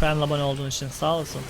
Prime abone olduğun için sağ olasın.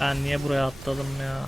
Ben niye buraya atladım ya?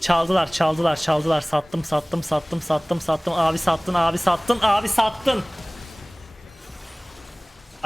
Çaldılar, çaldılar, çaldılar. Sattım, sattım, sattım, sattım, sattım. Abi sattın, abi sattın, abi sattın.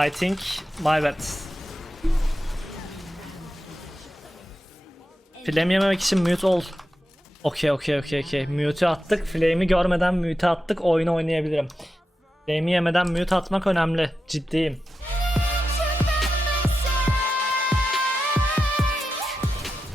I think my bad. Flame yememek için mute ol. Okey okey okey okey. Mute'u attık. Flame'i görmeden mute attık. Oyunu oynayabilirim. Flame'i yemeden mute atmak önemli. Ciddiyim.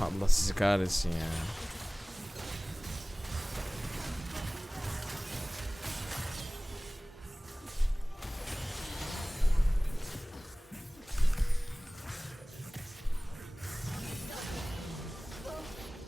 Allah sizi kahretsin ya.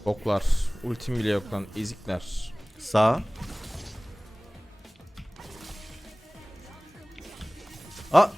Boklar. Ultim bile yok lan. Ezikler. Sağ. Aa.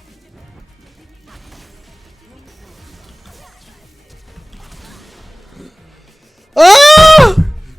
Aa!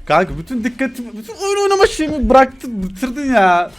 Kanka bütün dikkatimi, bütün oyun oynama şeyimi bıraktın, bitirdin ya.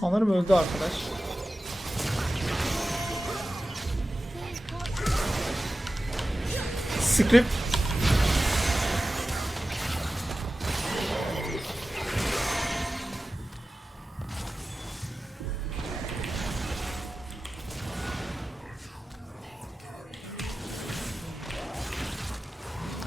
Sanırım öldü arkadaş. Script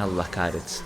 Allah kahretsin.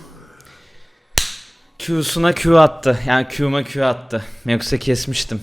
Q'suna Q attı. Yani Q'ma Q attı. Yoksa kesmiştim.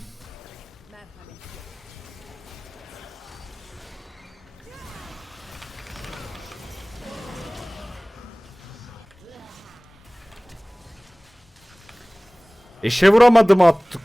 Eşe vuramadım attık.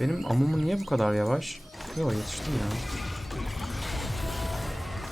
Benim amumu niye bu kadar yavaş? Yo yetiştim ya.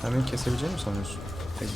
Sen beni kesebileceğini mi sanıyorsun? Tamam.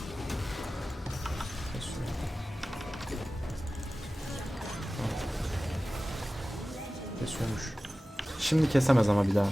Kesiyormuş. Şimdi kesemez ama bir daha.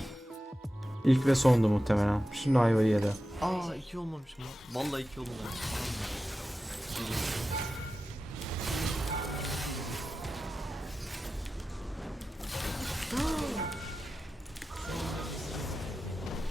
İlk ve sondu muhtemelen. Şimdi ayvayı yedi. Aa iki olmamış mı? Vallahi iki olmamış.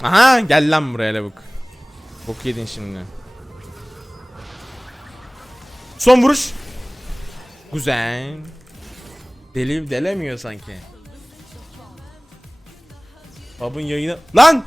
Aha gel lan buraya lavuk. Bok yedin şimdi. Son vuruş. Güzel. Deli delemiyor sanki. Babın yayını... Lan!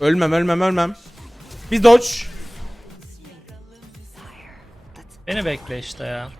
Ölmem ölmem ölmem. Bir dodge. Beni bekle işte ya.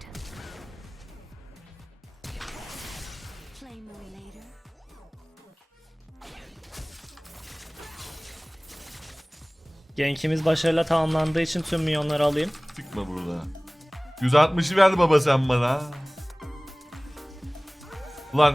Genkimiz başarıyla tamamlandığı için tüm milyonları alayım. Sıkma burada. 160'ı ver baba sen bana. Ulan.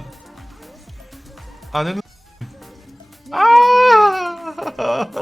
Ananı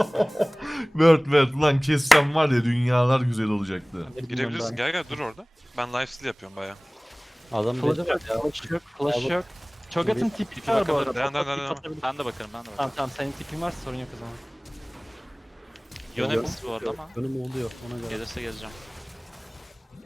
Word word ulan kessem var ya dünyalar güzel olacaktı. Girebilirsin gel gel dur orada. Ben lifesteal yapıyorum baya. Adam flash yok, flash yok, flash yok. Cho'Gath'ın tipi var bu arada. Ben de bakarım, ben de bakarım. Tamam tamam senin tipin varsa sorun yok o zaman. Yönemiş bu arada ama. Önüm oluyor ona göre. Gelirse gezeceğim.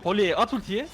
Poli at ultiyi.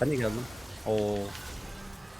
Ben de geldim. Oo.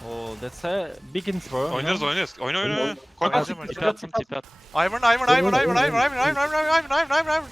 Oo, that's a big intro. Oynarız oynarız. Oyna oyna oyna. At, Korkma. tipi attım, tipi at. Ivan Ivan Ivan Ivan Ivan Ivan Ivan Ivan Ivan Ivan Ivan Ivan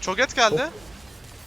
Cho'Gath geldi.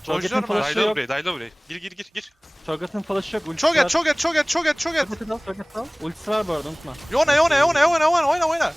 Cho'Gath'ın flash'ı Dayla yok. buraya dayla buraya. Gir gir gir gir. Cho'Gath'ın flash'ı yok. Ultisi var. Cho'Gath Cho'Gath Cho'Gath Cho'Gath. Cho'Gath'ı al, Cho'Gath'ı al. Ultisi var bu arada unutma. Yona yona yona yona yona oyna oyna.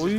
Oy.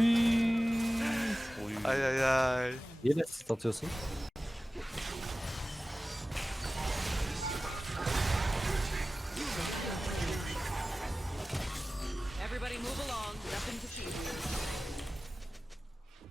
Ay ay ay. Niye de atıyorsun?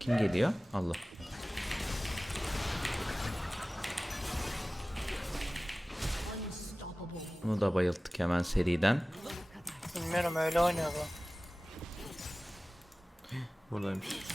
Kim geliyor? Allah. Bunu da bayılttık hemen seriden. Bilmiyorum öyle oynuyor bu. Buradaymış.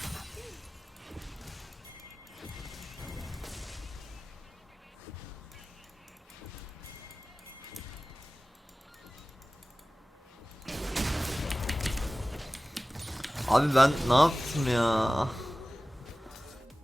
Abi ben ne yaptım ya?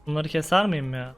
Bunları keser miyim ya?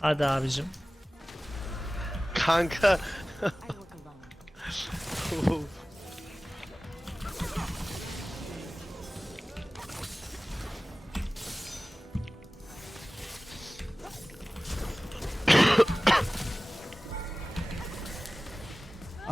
Hadi abicim. Kanka.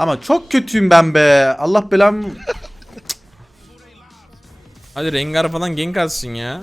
Ama çok kötüyüm ben be. Allah belamı. Hadi Rengar falan gank atsın ya.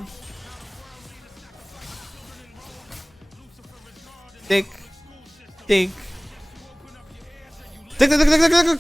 Tek. Tek. Tek tek tek tek tek tek.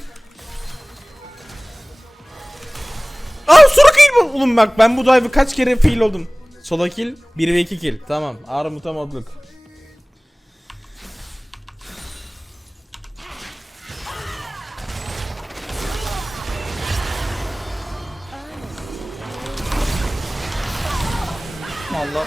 Aa sonra kill bu. Oğlum bak ben bu dive'ı kaç kere fail oldum. Sola kill 1 ve 2 kill. Tamam. Armut'a modluk. Allah.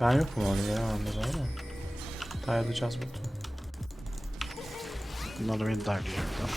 Ben yokum onu gelemem o zaman ama. Dayanacağız bu. Bunlar da beni darlayacaklar.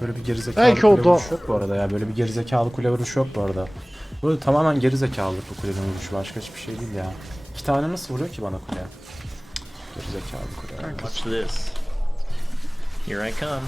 Böyle bir gerizekalı Belki kule o da- vuruşu yok bu arada ya. Böyle bir gerizekalı kule vuruşu yok bu arada. Böyle tamamen gerizekalılık bu kulenin vuruşu. Başka hiçbir şey değil ya. İki tane nasıl vuruyor ki bana kule? Gerizekalı kule. Watch this. Here I come.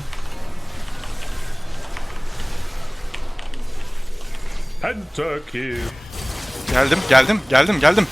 Geldim, geldim, geldim, geldim.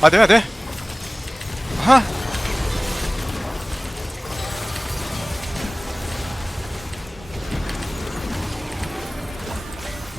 Hadi hadi. Aha.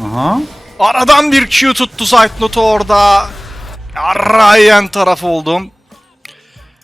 Aha. Aradan bir Q tuttu Zaytnot'u orada. Arrayen taraf oldum.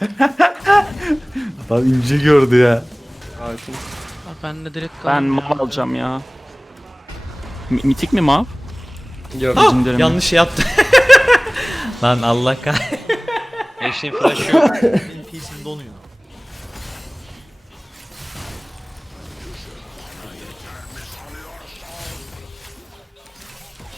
Adam ince gördü ya. Ben de direkt Ben mav alacağım ya. Mi- mitik mi mav? Yok. Mi? Yanlış şey yaptı. Lan Allah kah. Eşin flash yok. NPC'm donuyor.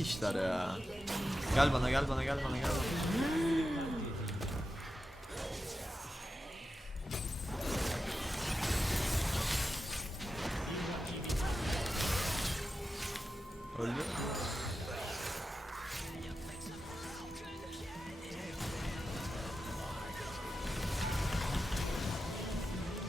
Nasıl işler ya? Gel bana gel bana gel bana gel bana. Öldü.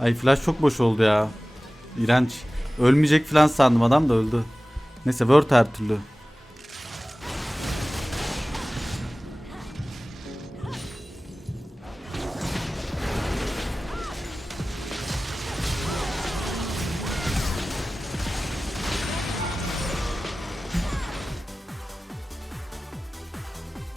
Ay flash çok boş oldu ya. İğrenç. Ölmeyecek falan sandım adam da öldü. Neyse word her türlü.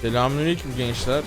Selamünaleyküm gençler.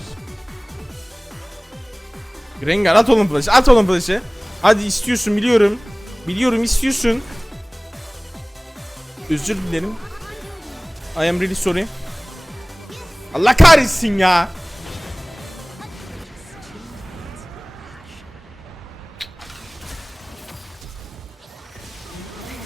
Rengar at oğlum flash'ı at oğlum flash'ı. Hadi istiyorsun biliyorum. Biliyorum istiyorsun. Özür dilerim. I am really sorry. Allah kahretsin ya.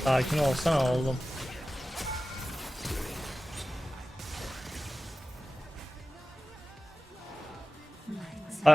Sakin olsana oğlum.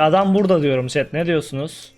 Adam burada diyorum chat. Ne diyorsunuz?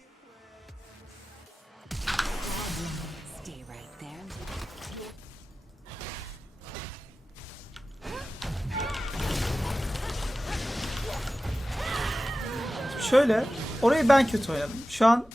Şöyle, orayı ben kötü oynadım. Şu an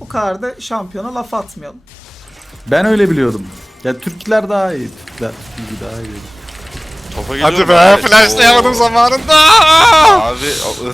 bu kadar da şampiyona laf atmayalım. Ben öyle biliyordum. Ya Türkler daha iyi. Türkler Türkler daha iyi. Hadi be, flashlayamadım zamanında. Abi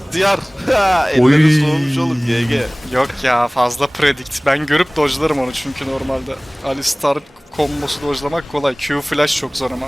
Ihtiyar. Oy. Elleri soğumuş oğlum GG. Yok ya, fazla predict. Ben görüp dodge'larım onu çünkü normalde. Alistar kombosu dodge'lamak kolay. Q flash çok zor ama.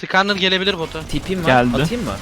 Skarner gelebilir bota. Tipim var. Geldi. Atayım mı?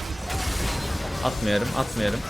Atmıyorum, atmıyorum.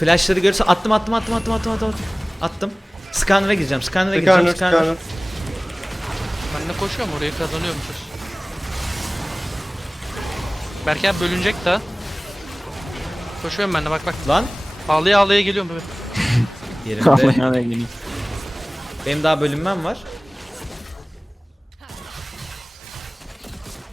Flashları görürse attım, attım, attım, attım, attım, attım. attım. Attım. Scanner'a gireceğim, Scanner'a gireceğim, Scanner. Ben de koşuyorum orayı kazanıyormuşuz. Abi bölünecek de. Koşuyorum ben de bak bak. Lan Ağlaya ağlaya geliyorum böyle. yerimde. Benim daha bölünmem var.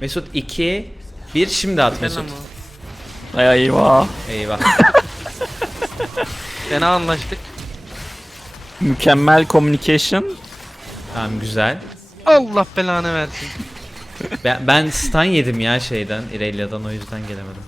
Mesut 2 1 şimdi at Mesut. Ay eyvah. Eyvah. Fena anlaştık. Mükemmel communication. Tamam güzel. Allah belanı versin. Ben, ben stun yedim ya şeyden Irelia'dan o yüzden gelemedim.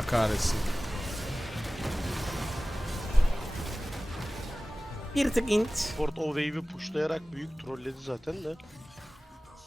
Allah kahretsin. Bir tık int. Ford o wave'i pushlayarak büyük trolledi zaten de.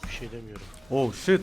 Bir şey demiyorum. Oh shit.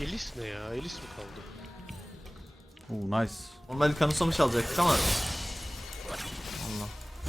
Elis ne ya? Elis mi kaldı? Oh nice. Normal kanıtsamış alacaktık ama.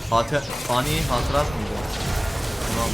Fatih, fani hatırat mıydı? Tamam.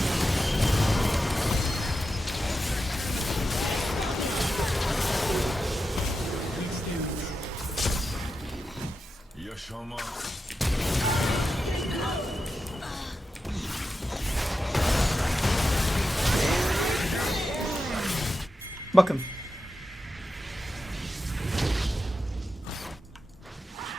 Bakın.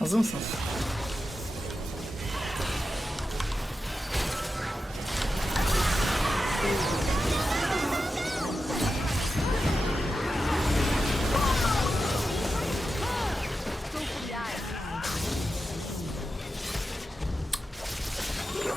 Hazır mısınız?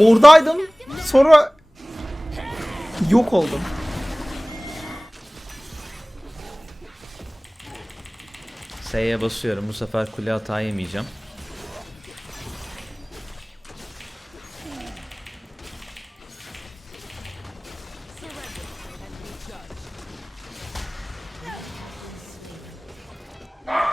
Oradaydım. Sonra yok oldum. S'ye basıyorum bu sefer kule hata yemeyeceğim.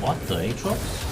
What the Aatrox?